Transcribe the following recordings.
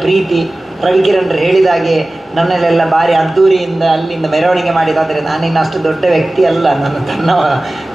ಪ್ರೀತಿ ರವಿಕಿರಣ್ ಹೇಳಿದ ಹಾಗೆ ನನ್ನಲ್ಲೆಲ್ಲ ಭಾರಿ ಅದ್ದೂರಿಯಿಂದ ಅಲ್ಲಿಂದ ಮೆರವಣಿಗೆ ಮಾಡಿದಾದ್ರೆ ನಾನಿನ್ನು ಅಷ್ಟು ದೊಡ್ಡ ವ್ಯಕ್ತಿ ಅಲ್ಲ. ನನ್ನ ತನ್ನವ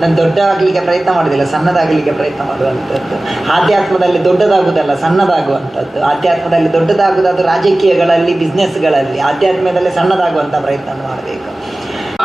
ನಾನು ದೊಡ್ಡ ಆಗಲಿಕ್ಕೆ ಪ್ರಯತ್ನ ಮಾಡೋದಿಲ್ಲ, ಸಣ್ಣದಾಗಲಿಕ್ಕೆ ಪ್ರಯತ್ನ ಮಾಡುವಂಥದ್ದು. ಆಧ್ಯಾತ್ಮದಲ್ಲಿ ದೊಡ್ಡದಾಗುವುದಲ್ಲ ಸಣ್ಣದಾಗುವಂಥದ್ದು. ಆಧ್ಯಾತ್ಮದಲ್ಲಿ ದೊಡ್ಡದಾಗುವುದು ರಾಜಕೀಯಗಳಲ್ಲಿ ಬಿಸ್ನೆಸ್ಗಳಲ್ಲಿ ಆಧ್ಯಾತ್ಮದಲ್ಲಿ ಸಣ್ಣದಾಗುವಂಥ ಪ್ರಯತ್ನ ಮಾಡಬೇಕು.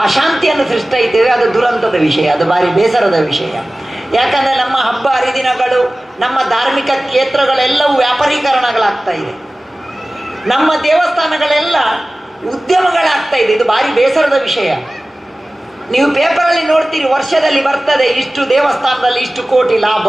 ಅಶಾಂತಿಯನ್ನು ಸೃಷ್ಟಿಸ್ತೇವೆ ಅದು ದುರಂತದ ವಿಷಯ, ಅದು ಭಾರಿ ಬೇಸರದ ವಿಷಯ. ಯಾಕಂದರೆ ನಮ್ಮ ಹಬ್ಬ ಹರಿದಿನಗಳು, ನಮ್ಮ ಧಾರ್ಮಿಕ ಕ್ಷೇತ್ರಗಳೆಲ್ಲವೂ ವ್ಯಾಪಾರೀಕರಣಗಳಾಗ್ತಾ ಇದೆ. ನಮ್ಮ ದೇವಸ್ಥಾನಗಳೆಲ್ಲ ಉದ್ಯಮಗಳಾಗ್ತಾ ಇದೆ. ಇದು ಭಾರಿ ಬೇಸರದ ವಿಷಯ. ನೀವು ಪೇಪರಲ್ಲಿ ನೋಡ್ತೀರಿ, ವರ್ಷದಲ್ಲಿ ಬರ್ತದೆ ಇಷ್ಟು ದೇವಸ್ಥಾನದಲ್ಲಿ ಇಷ್ಟು ಕೋಟಿ ಲಾಭ.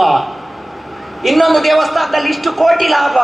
ಇನ್ನೊಂದು ದೇವಸ್ಥಾನದಲ್ಲಿ ಇಷ್ಟು ಕೋಟಿ ಲಾಭ.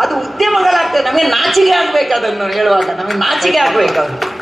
ಅದು ಉದ್ಯಮಗಳಾಗ್ತದೆ. ನಮಗೆ ನಾಚಿಗೆ ಆಗ್ಬೇಕು ಅದನ್ನು ಹೇಳುವಾಗ. ನಮಗೆ ನಾಚಿಗೆ ಆಗ್ಬೇಕು ಅದು.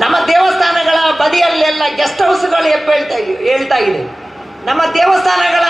ನಮ್ಮ ದೇವಸ್ಥಾನಗಳ ಬದಿಯಲ್ಲೆಲ್ಲ ಗೆಸ್ಟ್ ಹೌಸ್ಗಳು ಎಪ್ಪೇಳ್ತಾ ಹೇಳ್ತಾ ಇದೆ. ನಮ್ಮ ದೇವಸ್ಥಾನಗಳ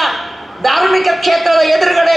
ಧಾರ್ಮಿಕ ಕ್ಷೇತ್ರದ ಬರ್ತಾ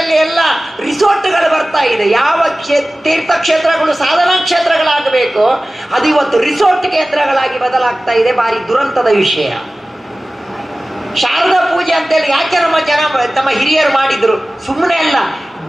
ಇದೆ. ಯಾವ ಕ್ಷೇ, ತೀರ್ಥಕ್ಷೇತ್ರಗಳು ಸಾಧನಾ ಕ್ಷೇತ್ರಗಳಾಗಬೇಕು, ಅದು ಇವತ್ತು ರಿಸೋರ್ಟ್ ಕೇಂದ್ರಗಳಾಗಿ ಬದಲಾಗ್ತಾ ಇದೆ, ಭಾರಿ ದುರಂತದ ವಿಷಯ. ಶಾರದಾ ಪೂಜೆ ಅಂತೇಳಿ ಯಾಕೆ ನಮ್ಮ ಜನ ತಮ್ಮ ಹಿರಿಯರು ಮಾಡಿದ್ರು? ಸುಮ್ಮನೆ ಅಲ್ಲ.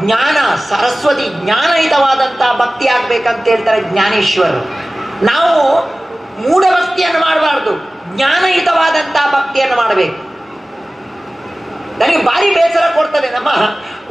ಜ್ಞಾನ, ಸರಸ್ವತಿ ಜ್ಞಾನಯುತವಾದಂತಹ ಭಕ್ತಿ ಆಗ್ಬೇಕಂತ ಹೇಳ್ತಾರೆ ಜ್ಞಾನೇಶ್ವರರು ನಾವು ಮೂಢಭಕ್ತಿಯನ್ನು ಮಾಡಬಾರ್ದು. ಜ್ಞಾನಯುತವಾದಂತಹ ಭಕ್ತಿಯನ್ನು ಮಾಡಬೇಕು. ನನಗೆ ಭಾರಿ ಬೇಸರ ಕೊಡ್ತದೆ ನಮ್ಮ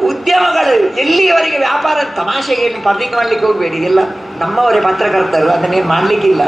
ಉದ್ಯಮಗಳು. ಎಲ್ಲಿಯವರೆಗೆ ವ್ಯಾಪಾರ ತಮಾಷೆಗೆ ಪಬ್ಲಿಕ್ ಮಾಡ್ಲಿಕ್ಕೆ ಹೋಗಬೇಡಿ. ಎಲ್ಲ ನಮ್ಮವರೇ ಪತ್ರಕರ್ತರು, ಅದನ್ನೇನು ಮಾಡಲಿಕ್ಕಿಲ್ಲ.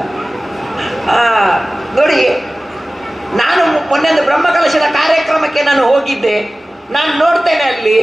ನೋಡಿ, ನಾನು ಮೊನ್ನೆ ಒಂದು ಬ್ರಹ್ಮಕಲಶದ ಕಾರ್ಯಕ್ರಮಕ್ಕೆ ನಾನು ಹೋಗಿದ್ದೆ. ನಾನು ನೋಡ್ತೇನೆ ಅಲ್ಲಿ,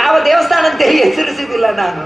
ಯಾವ ದೇವಸ್ಥಾನ ಅಂತ ಹೆಸರಿಸಿದಿಲ್ಲ ನಾನು.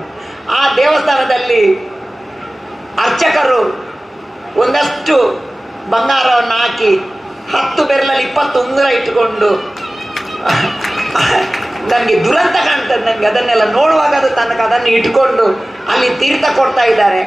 ಆ ದೇವಸ್ಥಾನದಲ್ಲಿ ಅರ್ಚಕರು ಒಂದಷ್ಟು ಬಂಗಾರವನ್ನು ಹಾಕಿ ಹತ್ತು ಬೆರಲಲ್ಲಿ ಇಪ್ಪತ್ತು ಉಂಗುರ ಇಟ್ಟುಕೊಂಡು ನನಗೆ ದುರಂತ ಕಾಣ್ತದೆ ನನಗೆ ಅದನ್ನೆಲ್ಲ ನೋಡುವಾಗ ಅದು ತನಕ ಅದನ್ನು ಇಟ್ಕೊಂಡು ಅಲ್ಲಿ ತೀರ್ಥ ಕೊಡ್ತಾ ಇದ್ದಾರೆ.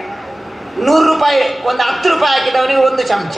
ನೂರು ರೂಪಾಯಿ, ಒಂದು ಹತ್ತು ರೂಪಾಯಿ ಹಾಕಿದವನಿಗೆ ಒಂದು ಚಮಚ.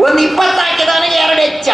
ಒಂದು ಇಪ್ಪತ್ತು ಹಾಕಿದವನಿಗೆ ಎರಡು ಹೆಚ್ಚ.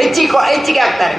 ಹೆಚ್ಚಿಗೆ ಹೆಚ್ಚಿಗೆ ಹಾಕ್ತಾರೆ.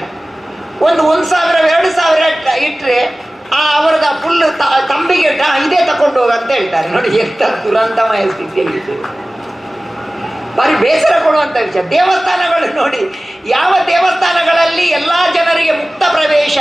ಒಂದು ಒಂದು ಸಾವಿರ, ಎರಡು ಸಾವಿರ ಇಟ್ಟರೆ ಆ ಅವರದ ಫುಲ್ ತಂಬಿಗೆ ಇದೇ ತಕೊಂಡು ಹೋಗಂತ ಹೇಳ್ತಾರೆ. ನೋಡಿ ಎಂತ ದುರಂತಮಯ ಸ್ಥಿತಿಯಲ್ಲಿ ಭಾರಿ ಬೇಸರ ಕೊಡುವಂಥ ವಿಷಯ. ದೇವಸ್ಥಾನಗಳು ನೋಡಿ, ಯಾವ ದೇವಸ್ಥಾನಗಳಲ್ಲಿ ಎಲ್ಲ ಜನರಿಗೆ ಮುಕ್ತ ಪ್ರವೇಶ,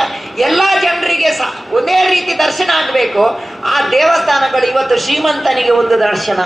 ಎಲ್ಲ ಜನರಿಗೆ ಸ, ಒಂದೇ ರೀತಿ ದರ್ಶನ ಆಗಬೇಕು, ಆ ದೇವಸ್ಥಾನಗಳು ಇವತ್ತು ಶ್ರೀಮಂತನಿಗೆ ಒಂದು ದರ್ಶನ,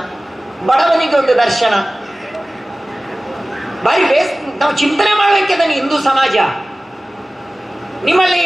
ಬಡವನಿಗೆ ಒಂದು ದರ್ಶನ. ಭಾರಿ ಬೇಸ್, ನಾವು ಚಿಂತನೆ ಮಾಡಬೇಕಿದ್ದಾನೆ ಹಿಂದೂ ಸಮಾಜ. ನಿಮ್ಮಲ್ಲಿ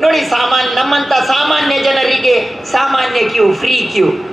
ನೋಡಿ ಸಾಮಾನ್ಯ, ನಮ್ಮಂತ ಸಾಮಾನ್ಯ ಜನರಿಗೆ ಸಾಮಾನ್ಯ ಕ್ಯೂ, ಫ್ರೀ ಕ್ಯೂ.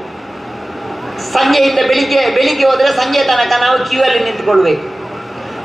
ಸಂಜೆಯಿಂದ ಬೆಳಿಗ್ಗೆ ಬೆಳಿಗ್ಗೆ ಹೋದರೆ ಸಂಜೆ ತನಕ ನಾವು ಕ್ಯೂ ಅಲ್ಲಿ ನಿಂತ್ಕೊಳ್ಬೇಕು.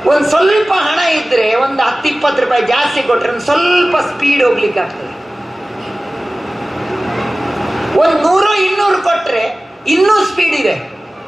ಒಂದು ಸ್ವಲ್ಪ ಹಣ ಇದ್ರೆ ಒಂದು ಹತ್ತು ಇಪ್ಪತ್ತು ರೂಪಾಯಿ ಜಾಸ್ತಿ ಕೊಟ್ರೆ ಒಂದು ಸ್ವಲ್ಪ ಸ್ಪೀಡ್ ಹೋಗ್ಲಿಕ್ಕೆ ಆಗ್ತದೆ. ಒಂದು ನೂರು, ಇನ್ನೂರು ಕೊಟ್ಟರೆ ಇನ್ನೂ ಸ್ಪೀಡ್ ಇದೆ.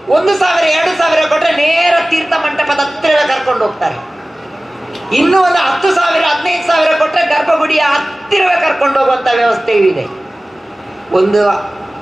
ಒಂದು ಸಾವಿರ, ಎರಡು ಸಾವಿರ ಕೊಟ್ಟರೆ ನೇರ ತೀರ್ಥ ಮಂಟಪದ ಹತ್ತಿರ ಕರ್ಕೊಂಡು ಹೋಗ್ತಾರೆ. ಇನ್ನೂ ಒಂದು ಹತ್ತು ಸಾವಿರ, ಹದಿನೈದು ಸಾವಿರ ಕೊಟ್ಟರೆ ಗರ್ಭಗುಡಿಯ ಹತ್ತಿರವೇ ಕರ್ಕೊಂಡು ಹೋಗುವಂತ ವ್ಯವಸ್ಥೆಯೂ ಇದೆ. ಒಂದು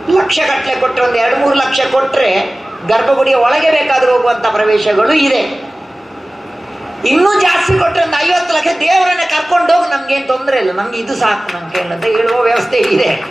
ಲಕ್ಷ ಕಟ್ಟಲೆ ಕೊಟ್ಟರೆ ಒಂದು ಎರಡು ಮೂರು ಲಕ್ಷ ಕೊಟ್ಟರೆ ಗರ್ಭಗುಡಿಯ ಒಳಗೆ ಬೇಕಾದರೂ ಹೋಗುವಂಥ ಪ್ರವೇಶಗಳು ಇದೆ. ಇನ್ನೂ ಜಾಸ್ತಿ ಕೊಟ್ಟರೆ ಒಂದು ಐವತ್ತು ಲಕ್ಷ ದೇವರನ್ನೇ ಕರ್ಕೊಂಡು ಹೋಗಿ, ನಮ್ಗೇನು ತೊಂದರೆ ಇಲ್ಲ. ನಮ್ಗೆ ಇದು ಸಾಕು ನಮ್ಗೆ ಅಂತ ಹೇಳುವ ವ್ಯವಸ್ಥೆ ಇದೆ.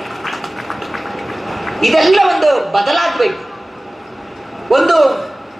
ಇದೆಲ್ಲ ಒಂದು ಬದಲಾಗಬೇಕು. ಒಂದು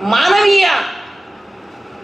ಮಾನವೀಯ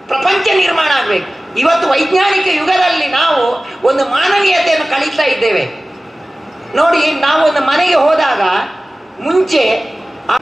ಪ್ರಪಂಚ ನಿರ್ಮಾಣ ಆಗಬೇಕು. ಇವತ್ತು ವೈಜ್ಞಾನಿಕ ಯುಗದಲ್ಲಿ ನಾವು ಒಂದು ಮಾನವೀಯತೆಯನ್ನು ಕಳೀತಾ ಇದ್ದೇವೆ. ನೋಡಿ ನಾವು ಒಂದು ಮನೆಗೆ ಹೋದಾಗ ಮುಂಚೆ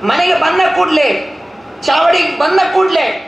ಮನೆಗೆ ಬಂದ ಕೂಡಲೇ, ಚಾವಡಿಗೆ ಬಂದ ಕೂಡಲೇ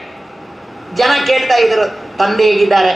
ಜನ ಕೇಳ್ತಾ ಇದ್ರು, ತಂದೆ ಹೇಗಿದ್ದಾರೆ?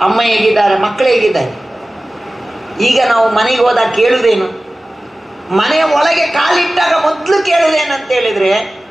ಅಮ್ಮ ಹೇಗಿದ್ದಾರೆ? ಮಕ್ಕಳು ಹೇಗಿದ್ದಾರೆ? ಈಗ ನಾವು ಮನೆಗೆ ಹೋದಾಗ ಕೇಳುವುದೇನು ಮನೆಯ ಒಳಗೆ ಕಾಲಿಟ್ಟಾಗ ಮೊದಲು ಕೇಳುವುದೇನಂತ ಹೇಳಿದ್ರೆ,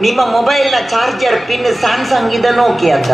ನಿಮ್ಮ ಮೊಬೈಲ್ನ ಚಾರ್ಜರ್, ಪಿನ್, ಸ್ಯಾಮ್ಸಂಗ್ ಇದ ಅಂತ?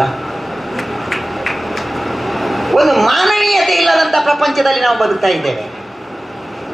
ಒಂದು ಮಾನವೀಯತೆ ಇಲ್ಲದಂತ ಪ್ರಪಂಚದಲ್ಲಿ ನಾವು ಬದುಕ್ತಾ ಇದ್ದೇವೆ.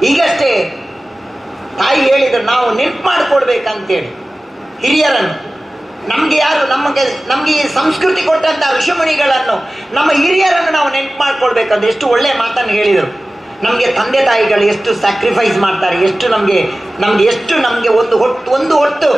ಈಗಷ್ಟೇ ತಾಯಿ ಹೇಳಿದ್ರು, ನಾವು ನೆನ್ಪು ಮಾಡಿಕೊಡ್ಬೇಕಂತೇಳಿ. ಹಿರಿಯರನ್ನು. ನಮಗೆ ಯಾರು, ನಮಗೆ ನಮಗೆ ಈ ಸಂಸ್ಕೃತಿ ಕೊಟ್ಟಂತ ಋಷಿಮುನಿಗಳನ್ನು, ನಮ್ಮ ಹಿರಿಯರನ್ನು ನಾವು ನೆನ್ಪು ಮಾಡ್ಕೊಳ್ಬೇಕಂತ ಎಷ್ಟು ಒಳ್ಳೆಯ ಮಾತನ್ನು ಹೇಳಿದರು. ನಮಗೆ ತಂದೆ ತಾಯಿಗಳು ಎಷ್ಟು ಸ್ಯಾಕ್ರಿಫೈಸ್ ಮಾಡ್ತಾರೆ, ಎಷ್ಟು ನಮಗೆ ನಮಗೆ ಎಷ್ಟು ನಮಗೆ ಒಂದು ಹೊಟ್ಟು ಒಂದು ಹೊತ್ತು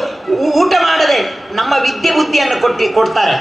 ಊಟ ಮಾಡದೆ ನಮ್ಮ ವಿದ್ಯೆ ಬುದ್ಧಿಯನ್ನು ಕೊಟ್ಟು, ಕೊಡ್ತಾರೆ.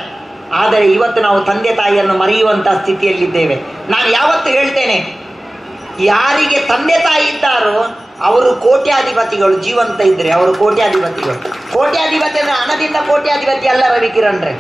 ಆದರೆ ಇವತ್ತು ನಾವು ತಂದೆ ತಾಯಿಯನ್ನು ಮರೆಯುವಂಥ ಸ್ಥಿತಿಯಲ್ಲಿದ್ದೇವೆ. ನಾನು ಯಾವತ್ತು ಹೇಳ್ತೇನೆ, ಯಾರಿಗೆ ತಂದೆ ತಾಯಿ ಇದ್ದಾರೋ ಅವರು ಕೋಟ್ಯಾಧಿಪತಿಗಳು, ಜೀವಂತ ಇದ್ರೆ ಅವರು ಕೋಟ್ಯಾಧಿಪತಿಗಳು. ಕೋಟ್ಯಾಧಿಪತಿ ಅಂದ್ರೆ ಹಣದಿಂದ ಕೋಟ್ಯಾಧಿಪತಿ ಅಲ್ಲ ರವಿಕಿರಣ್ರೆ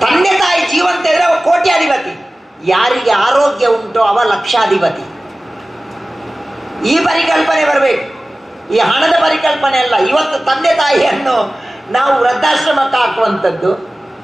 ತಂದೆ ತಾಯಿ ಜೀವಂತ ಇದ್ರೆ ಅವ ಕೋಟ್ಯಾಧಿಪತಿ. ಯಾರಿಗೆ ಆರೋಗ್ಯ ಉಂಟೋ ಅವ ಲಕ್ಷಾಧಿಪತಿ. ಈ ಪರಿಕಲ್ಪನೆ ಬರಬೇಕು. ಈ ಹಣದ ಪರಿಕಲ್ಪನೆ ಅಲ್ಲ, ಇವತ್ತು ತಂದೆ ತಾಯಿಯನ್ನು ನಾವು ವೃದ್ಧಾಶ್ರಮಕ್ಕೆ ಹಾಕುವಂಥದ್ದು.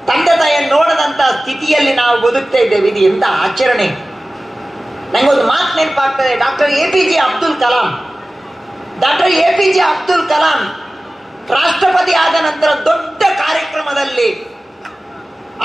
ತಂದೆ ತಾಯಿಯನ್ನು ನೋಡದಂತಹ ಸ್ಥಿತಿಯಲ್ಲಿ ನಾವು ಬದುಕ್ತಾ ಇದ್ದೇವೆ. ಇದು ಎಂತ ಆಚರಣೆ. ನಂಗೊಂದು ಮಾತು ನೆನಪಾಗ್ತದೆ. Doctor A P J Abdul Kalam. Doctor A P J Abdul Kalam ರಾಷ್ಟ್ರಪತಿ ಆದ ನಂತರ ದೊಡ್ಡ ಕಾರ್ಯಕ್ರಮದಲ್ಲಿ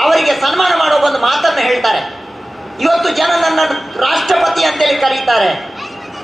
ಅವರಿಗೆ ಸನ್ಮಾನ ಮಾಡೋ ಒಂದು ಮಾತನ್ನು ಹೇಳ್ತಾರೆ. ಇವತ್ತು ಜನ ನನ್ನ ರಾಷ್ಟ್ರಪತಿ ಅಂತೇಳಿ ಕರೀತಾರೆ.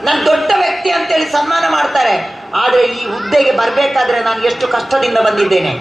ನನ್ನ ದೊಡ್ಡ ವ್ಯಕ್ತಿ ಅಂತೇಳಿ ಸನ್ಮಾನ ಮಾಡ್ತಾರೆ. ಆದರೆ ಈ ಹುದ್ದೆಗೆ ಬರಬೇಕಾದ್ರೆ ನಾನು ಎಷ್ಟು ಕಷ್ಟದಿಂದ ಬಂದಿದ್ದೇನೆ.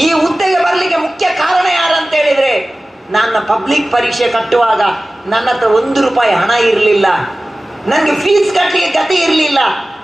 ಈ ಹುದ್ದೆಗೆ ಬರಲಿಕ್ಕೆ ಮುಖ್ಯ ಕಾರಣ ಯಾರಂತ ಹೇಳಿದ್ರೆ, ನನ್ನ ಪಬ್ಲಿಕ್ ಪರೀಕ್ಷೆ ಕಟ್ಟುವಾಗ ನನ್ನ ಹತ್ರ ಒಂದು ರೂಪಾಯಿ ಹಣ ಇರಲಿಲ್ಲ. ನನಗೆ ಫೀಸ್ ಕಟ್ಟಲಿಕ್ಕೆ ಗತಿ ಇರಲಿಲ್ಲ.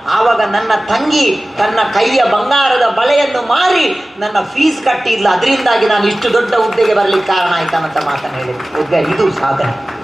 ಆವಾಗ ನನ್ನ ತಂಗಿ ತನ್ನ ಕೈಯ ಬಂಗಾರದ ಬಳೆಯನ್ನು ಮಾರಿ ನನ್ನ ಫೀಸ್ ಕಟ್ಟಿಲ್ಲ ಅದರಿಂದಾಗಿ ನಾನು ಇಷ್ಟು ದೊಡ್ಡ ಹುದ್ದೆಗೆ ಬರಲಿಕ್ಕೆ ಕಾರಣ ಆಯ್ತಾನಂತ ಹುದ್ದೆ ಇದು ಸಾಧನೆ.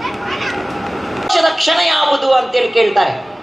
ಕ್ಷಣ ಯಾವುದು ಅಂತೇಳಿ ಕೇಳ್ತಾರೆ.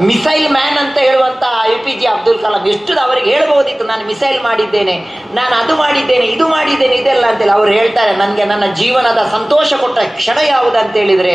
ಮಿಸೈಲ್ ಮ್ಯಾನ್ ಅಂತ ಹೇಳುವಂತ A P J Abdul Kalam, ಎಷ್ಟು ಅವರಿಗೆ ಹೇಳ್ಬೋದಿತ್ತು, ನಾನು ಮಿಸೈಲ್ ಮಾಡಿದ್ದೇನೆ, ನಾನು ಅದು ಮಾಡಿದ್ದೇನೆ, ಇದು ಮಾಡಿದ್ದೇನೆ, ಇದೆಲ್ಲ ಅಂತೇಳಿ ಅವ್ರು ಹೇಳ್ತಾರೆ, ನನಗೆ ನನ್ನ ಜೀವನದ ಸಂತೋಷ ಕೊಟ್ಟ ಕ್ಷಣ ಯಾವುದು ಅಂತ ಹೇಳಿದ್ರೆ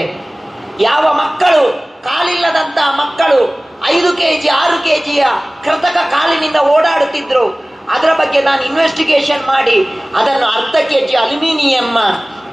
ಯಾವ ಮಕ್ಕಳು ಕಾಲಿಲ್ಲದಂತಹ ಮಕ್ಕಳು, ಐದು ಕೆ ಜಿ ಆರು ಕೆ ಜಿಯ ಕೃತಕ ಕಾಲಿನಿಂದ ಓಡಾಡುತ್ತಿದ್ರು, ಅದರ ಬಗ್ಗೆ ನಾನು ಇನ್ವೆಸ್ಟಿಗೇಷನ್ ಮಾಡಿ, ಅದನ್ನು ಅರ್ಧ ಕೆ ಜಿ ಅಲ್ಯೂಮಿನಿಯಂ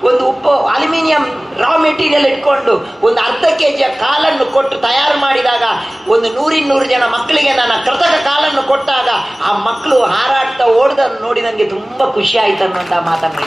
ಒಂದು ಉಪ್ಪು, ಅಲ್ಯೂಮಿನಿಯಂ ರಾ ಮೆಟೀರಿಯಲ್ ಇಟ್ಕೊಂಡು ಒಂದು ಅರ್ಧ ಕೆ ಜಿಯ ಕಾಲನ್ನು ಕೊಟ್ಟು ತಯಾರು ಮಾಡಿದಾಗ ಒಂದು ನೂರಿನ್ನೂರು ಜನ ಮಕ್ಕಳಿಗೆ ನಾನು ಕೃತಕ ಕಾಲನ್ನು ಕೊಟ್ಟಾಗ ಆ ಮಕ್ಕಳು ಹಾರಾಡ್ತಾ ಓಡ್ದನ್ನು ನೋಡಿ ನನಗೆ ತುಂಬ ಖುಷಿ ಆಯ್ತು ಅನ್ನುವಂಥ ಮಾತನ್ನು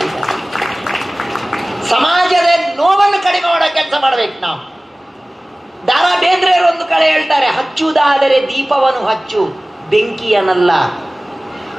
ಸಮಾಜದ ನೋವನ್ನು ಕಡಿಮೆ ಮಾಡೋ ಕೆಲಸ ಮಾಡಬೇಕು ನಾವು. ದಾರಾ ಬೇಂದ್ರೆ ಒಂದು ಕಡೆ ಹೇಳ್ತಾರೆ, ಹಚ್ಚುವುದಾದರೆ ದೀಪವನ್ನು ಹಚ್ಚು, ಬೆಂಕಿಯನಲ್ಲ.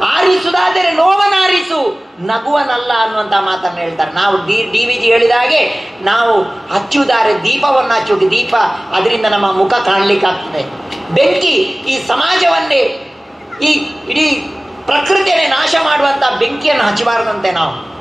ಆರಿಸುವುದಾದರೆ ನೋವನ್ನು ಆರಿಸು. ನಗುವನಲ್ಲ ಅನ್ನುವಂಥ ಮಾತನ್ನು ಹೇಳ್ತಾರೆ. ನಾವು ಡಿ ಡಿ ವಿ ಜಿ ಹೇಳಿದ ಹಾಗೆ ನಾವು ಹಚ್ಚುವುದಾರೆ ದೀಪವನ್ನು ಹಚ್ಚುವುದು. ದೀಪ ಅದರಿಂದ ನಮ್ಮ ಮುಖ ಕಾಣಲಿಕ್ಕಾಗ್ತದೆ. ಬೆಂಕಿ ಈ ಸಮಾಜವನ್ನೇ, ಈ ಇಡೀ ಪ್ರಕೃತಿಯನ್ನೇ ನಾಶ ಮಾಡುವಂಥ ಬೆಂಕಿಯನ್ನು ಹಚ್ಚಬಾರದಂತೆ ನಾವು.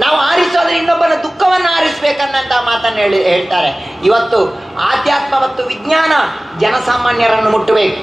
ನಾವು ಆರಿಸೋದ್ರೆ ಇನ್ನೊಬ್ಬನ ದುಃಖವನ್ನು ಆರಿಸಬೇಕನ್ನಂತ ಮಾತನ್ನು ಹೇಳಿ, ಹೇಳ್ತಾರೆ. ಇವತ್ತು ಆಧ್ಯಾತ್ಮ ಮತ್ತು ವಿಜ್ಞಾನ ಜನಸಾಮಾನ್ಯರನ್ನು ಮುಟ್ಟಬೇಕು.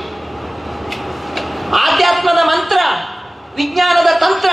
ಆಧ್ಯಾತ್ಮದ ಮಂತ್ರ, ವಿಜ್ಞಾನದ ತಂತ್ರ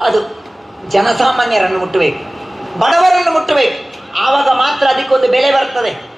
ಅದು ಜನಸಾಮಾನ್ಯರನ್ನು ಮುಟ್ಟಬೇಕು. ಬಡವರನ್ನು ಮುಟ್ಟಬೇಕು. ಆವಾಗ ಮಾತ್ರ ಅದಕ್ಕೊಂದು ಬೆಲೆ ಬರ್ತದೆ.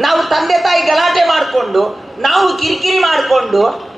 ನಾವು ತಂದೆ ತಾಯಿ ಗಲಾಟೆ ಮಾಡಿಕೊಂಡು, ನಾವು ಕಿರಿಕಿರಿ ಮಾಡಿಕೊಂಡು,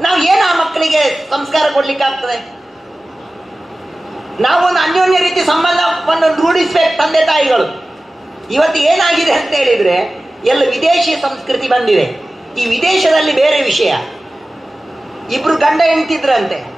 ನಾವು ಏನು ಆ ಮಕ್ಕಳಿಗೆ ಸಂಸ್ಕಾರ ಕೊಡ್ಲಿಕ್ಕೆ ಆಗ್ತದೆ ಒಂದು ಅನ್ಯೋನ್ಯ ರೀತಿ ಸಂಬಂಧವನ್ನು ರೂಢಿಸ್ಬೇಕು ತಂದೆ ತಾಯಿಗಳು. ಇವತ್ತು ಏನಾಗಿದೆ ಅಂತ ಹೇಳಿದ್ರೆ, ಎಲ್ಲ ವಿದೇಶಿ ಸಂಸ್ಕೃತಿ ಬಂದಿದೆ. ಈ ವಿದೇಶದಲ್ಲಿ ಬೇರೆ ವಿಷಯ. ಇಬ್ರು ಗಂಡ ಹೆಂಡ್ತಿದ್ರಂತೆ.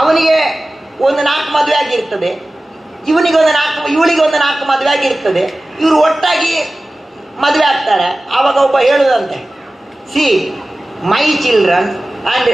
ಅವನಿಗೆ ಒಂದು ನಾಲ್ಕು ಮದುವೆ ಆಗಿರ್ತದೆ, ಇವನಿಗೆ ಒಂದು ನಾಲ್ಕು, ಇವಳಿಗೆ ಒಂದು ನಾಲ್ಕು ಮದುವೆ ಆಗಿರ್ತದೆ, ಇವರು ಒಟ್ಟಾಗಿ ಮದುವೆ ಆಗ್ತಾರೆ. ಆವಾಗ ಒಬ್ಬ ಹೇಳುದಂತೆ see my childrens and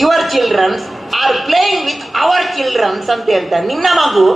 your childrens are playing with our childrens ಅಂತ ಹೇಳ್ತಾರೆ. ನಿನ್ನ ಮಗು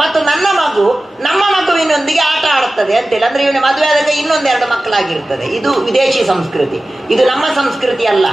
ಮತ್ತು ನನ್ನ ಮಗು ನಮ್ಮ ಮಗುವಿನೊಂದಿಗೆ ಆಟ ಆಡುತ್ತದೆ ಅಂತೇಳಿ ಅಂದರೆ ಇವನ ಮದುವೆ ಆದಾಗ ಇನ್ನೊಂದೆರಡು ಮಕ್ಕಳಾಗಿರ್ತದೆ. ಇದು ವಿದೇಶಿ ಸಂಸ್ಕೃತಿ. ಇದು ನಮ್ಮ ಸಂಸ್ಕೃತಿ ಅಲ್ಲ.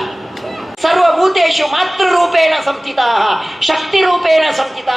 ಸರ್ವಭೂತೇಶು ಮಾತೃರೂಪೇಣ ಸಂಸ್ಥಿತ ಶಕ್ತಿ ರೂಪೇಣ ಸಂಸ್ಥಿತ.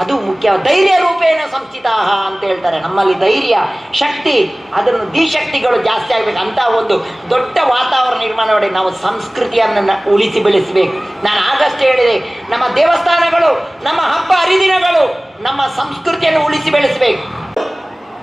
ಅದು ಮುಖ್ಯ, ಧೈರ್ಯ ರೂಪೇಣ ಸಂಸ್ಥಿತ ಅಂತ ಹೇಳ್ತಾರೆ. ನಮ್ಮಲ್ಲಿ ಧೈರ್ಯ, ಶಕ್ತಿ, ಅದನ್ನು ದಿಶಕ್ತಿಗಳು ಜಾಸ್ತಿ ಆಗಬೇಕು. ಅಂತ ಒಂದು ದೊಡ್ಡ ವಾತಾವರಣ ನಿರ್ಮಾಣ ಮಾಡಿ ನಾವು ಸಂಸ್ಕೃತಿಯನ್ನು ಉಳಿಸಿ ಬೆಳೆಸಬೇಕು. ನಾನು ಆಗಷ್ಟೇ ಹೇಳಿದೆ, ನಮ್ಮ ದೇವಸ್ಥಾನಗಳು, ನಮ್ಮ ಹಬ್ಬ ಹರಿದಿನಗಳು ನಮ್ಮ ಸಂಸ್ಕೃತಿಯನ್ನು ಉಳಿಸಿ ಬೆಳೆಸಬೇಕು.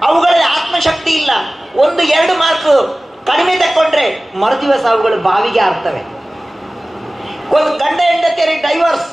ಅವುಗಳಲ್ಲಿ ಆತ್ಮಶಕ್ತಿ ಇಲ್ಲ. ಒಂದು, ಎರಡು ಮಾರ್ಕ್ ಕಡಿಮೆ ತಕ್ಕೊಂಡ್ರೆ ಮರುದಿವಸ ಅವುಗಳು ಬಾವಿಗೆ ಆರ್ತವೆ. ಒಂದು ಗಂಡ ಹೆಂಡತಿಯರಿಗೆ ಡೈವರ್ಸ್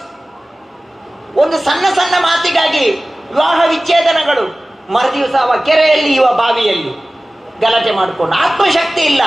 ಒಂದು ಸಣ್ಣ ಸಣ್ಣ ಮಾತಿಗಾಗಿ ವಿವಾಹ ವಿಚ್ಛೇದನಗಳು. ಮರುದಿವಸ ಅವ ಕೆರೆಯಲ್ಲಿ, ಇವ ಬಾವಿಯಲ್ಲಿ ಗಲಾಟೆ ಮಾಡಿಕೊಂಡು. ಆತ್ಮಶಕ್ತಿ ಇಲ್ಲ.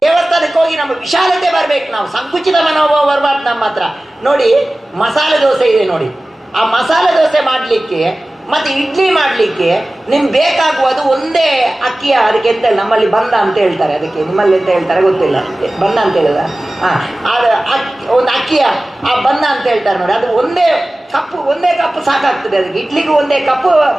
ದೇವಸ್ಥಾನಕ್ಕೆ ಹೋಗಿ ನಮ್ಮ ವಿಶಾಲತೆ ಬರಬೇಕು ನಾವು. ಸಂಕುಚಿತ ಮನೋಭಾವ ಬರಬಾರ್ದು ನಮ್ಮ ಹತ್ರ. ನೋಡಿ, ಮಸಾಲೆ ದೋಸೆ ಇದೆ ನೋಡಿ. ಆ ಮಸಾಲೆ ದೋಸೆ ಮಾಡಲಿಕ್ಕೆ ಮತ್ತೆ ಇಡ್ಲಿ ಮಾಡಲಿಕ್ಕೆ ನಿಮ್ಗೆ ಬೇಕಾಗುವುದು ಒಂದೇ ಅಕ್ಕಿಯ ಅದಕ್ಕೆ ಎಂತ ನಮ್ಮಲ್ಲಿ ಬಂದ ಅಂತ ಹೇಳ್ತಾರೆ ಅದಕ್ಕೆ. ನಿಮ್ಮಲ್ಲಿ ಎಂತ ಹೇಳ್ತಾರೆ ಗೊತ್ತಿಲ್ಲ ಬಂದ ಅಂತ ಹೇಳಿದ? ಹಾ. ಅದು ಒಂದು ಅಕ್ಕಿಯ, ಆ ಬಂದ ಅಂತ ಹೇಳ್ತಾರೆ ನೋಡಿ. ಅದು ಒಂದೇ ಕಪ್ಪು ಒಂದೇ ಕಪ್ಪು ಸಾಕಾಗ್ತದೆ ಅದಕ್ಕೆ. ಇಡ್ಲಿಗೂ ಒಂದೇ ಕಪ್ಪು,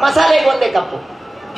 ಮಸಾಲೆಗೆ ಒಂದೇ ಕಪ್ಪು.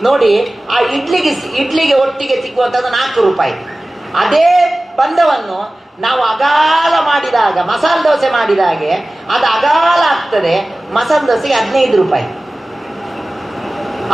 ನೋಡಿ, ಆ ಇಡ್ಲಿಗೆ ಇಡ್ಲಿಗೆ ಒಟ್ಟಿಗೆ ಸಿಗುವಂಥದ್ದು ನಾಲ್ಕು ರೂಪಾಯಿ. ಅದೇ ಬಂಧವನ್ನು ನಾವು ಅಗಾಲ ಮಾಡಿದಾಗ, ಮಸಾಲೆ ದೋಸೆ ಮಾಡಿದಾಗೆ, ಅದು ಅಗಾಲ ಆಗ್ತದೆ. ಮಸಾಲೆ ದೋಸೆಗೆ ಹದಿನೈದು ರೂಪಾಯಿ.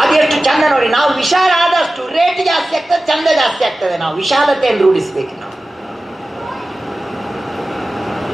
ಅದು ಎಷ್ಟು ಚಂದ ನೋಡಿ, ನಾವು ವಿಶಾಲ ಆದಷ್ಟು ರೇಟ್ ಜಾಸ್ತಿ ಆಗ್ತದೆ, ಚಂದ ಜಾಸ್ತಿ ಆಗ್ತದೆ. ನಾವು ವಿಶಾಲತೆಯನ್ನು ರೂಢಿಸ್ಬೇಕು ನಾವು.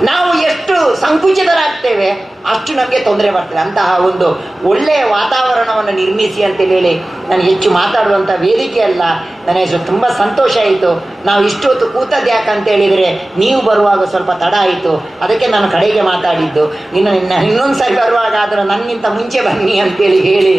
ನಾವು ಎಷ್ಟು ಸಂಕುಚಿತರಾಗ್ತೇವೆ, ಅಷ್ಟು ನಮಗೆ ತೊಂದರೆ ಬರ್ತದೆ. ಅಂತಹ ಒಂದು ಒಳ್ಳೆಯ ವಾತಾವರಣವನ್ನು ನಿರ್ಮಿಸಿ ಅಂತೇಳಿ ಹೇಳಿ ನಾನು ಹೆಚ್ಚು ಮಾತಾಡುವಂಥ ವೇದಿಕೆ ಅಲ್ಲ. ನನಗೆ ತುಂಬ ಸಂತೋಷ ಆಯಿತು. ನಾವು ಇಷ್ಟು ಹೊತ್ತು ಕೂತದ್ದು ಯಾಕಂತ ಹೇಳಿದರೆ, ನೀವು ಬರುವಾಗ ಸ್ವಲ್ಪ ತಡ ಆಯಿತು. ಅದಕ್ಕೆ ನಾನು ಕಡೆಗೆ ಮಾತಾಡಿದ್ದು. ಇನ್ನು ಇನ್ನೊಂದು ಸರಿ ಬರುವಾಗ ಆದರೂ ನನ್ನಿಂತ ಮುಂಚೆ ಬನ್ನಿ ಅಂತೇಳಿ ಹೇಳಿ